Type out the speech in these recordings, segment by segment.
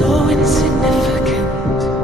so insignificant.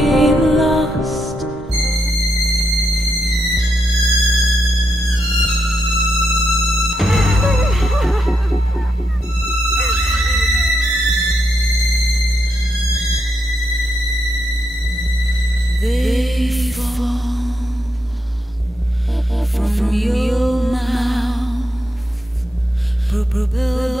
Propelled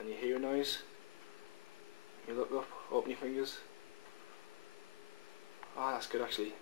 And you hear a noise. You look up, open your fingers. Ah, that's good actually.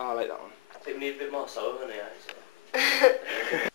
Ah, I like that one. I think we need a bit more soul in the eyes.